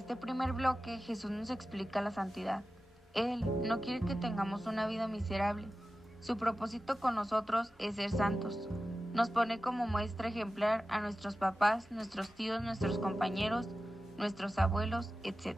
este primer bloque Jesús nos explica la santidad. Él no quiere que tengamos una vida miserable. Su propósito con nosotros es ser santos. Nos pone como muestra ejemplar a nuestros papás, nuestros tíos, nuestros compañeros, nuestros abuelos, etc.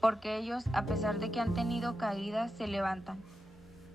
Porque ellos, a pesar de que han tenido caídas, se levantan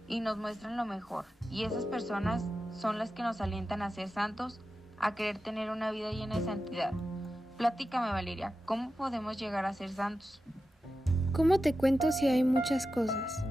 y nos muestran lo mejor. Y esas personas son las que nos alientan a ser santos, a querer tener una vida llena de santidad. Platícame, Valeria, ¿cómo podemos llegar a ser santos? ¿Cómo te cuento si hay muchas cosas?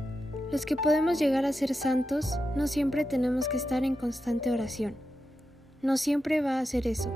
Los que podemos llegar a ser santos no siempre tenemos que estar en constante oración. No siempre va a ser eso.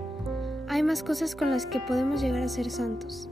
Hay más cosas con las que podemos llegar a ser santos.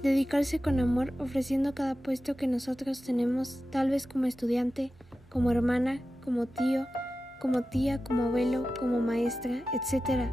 Dedicarse con amor ofreciendo cada puesto que nosotros tenemos, tal vez como estudiante, como hermana, como tío, como tía, como abuelo, como maestra, etc.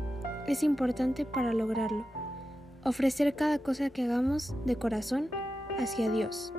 Es importante para lograrlo ofrecer cada cosa que hagamos de corazón hacia Dios.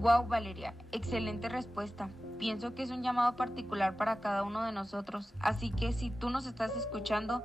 Wow, Valeria, excelente respuesta. Pienso que es un llamado particular para cada uno de nosotros, así que si tú nos estás escuchando,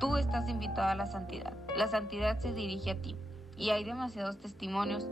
tú estás invitado a la santidad. La santidad se dirige a ti y hay demasiados testimonios,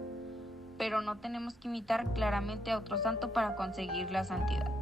pero no tenemos que imitar claramente a otro santo para conseguir la santidad.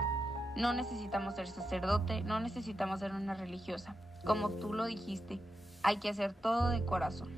No necesitamos ser sacerdote, no necesitamos ser una religiosa, como tú lo dijiste. Hay que hacer todo de corazón.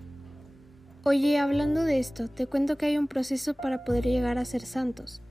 Oye, hablando de esto, te cuento que hay un proceso para poder llegar a ser santos.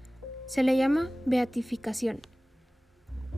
Se le llama beatificación.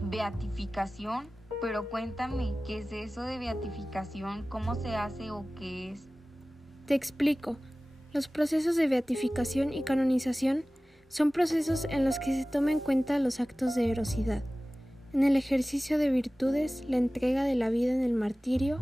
¿Beatificación? Pero cuéntame, ¿qué es eso de beatificación? ¿Cómo se hace o qué es? Te explico. Los procesos de beatificación y canonización son procesos en los que se toma en cuenta los actos de herosidad, en el ejercicio de virtudes, la entrega de la vida en el martirio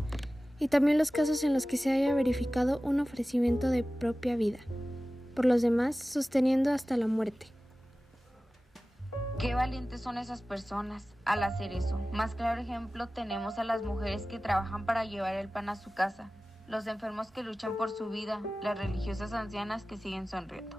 y también los casos en los que se haya verificado un ofrecimiento de propia vida, por los demás sosteniendo hasta la muerte. Qué valientes son esas personas al hacer eso. Más claro ejemplo tenemos a las mujeres que trabajan para llevar el pan a su casa, los enfermos que luchan por su vida, las religiosas ancianas que siguen sonriendo.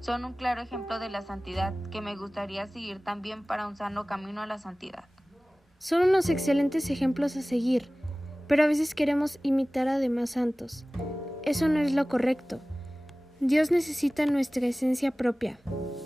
Son un claro ejemplo de la santidad que me gustaría seguir también para un sano camino a la santidad. Son unos excelentes ejemplos a seguir pero a veces queremos imitar a demás santos. Eso no es lo correcto. Dios necesita nuestra esencia propia.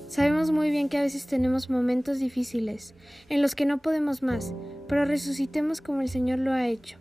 Sabemos muy bien que a veces tenemos momentos difíciles, en los que no podemos más, pero resucitemos como el Señor lo ha hecho.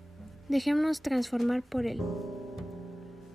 Dejémonos transformar por Él.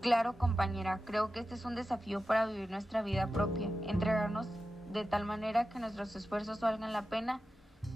Claro, compañera, creo que este es un desafío para vivir nuestra vida propia, entregarnos de tal manera que nuestros esfuerzos valgan la pena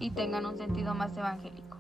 y tengan un sentido más evangélico.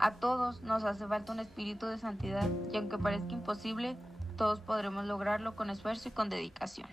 A todos nos hace falta un espíritu de santidad y aunque parezca imposible, todos podremos lograrlo con esfuerzo y con dedicación.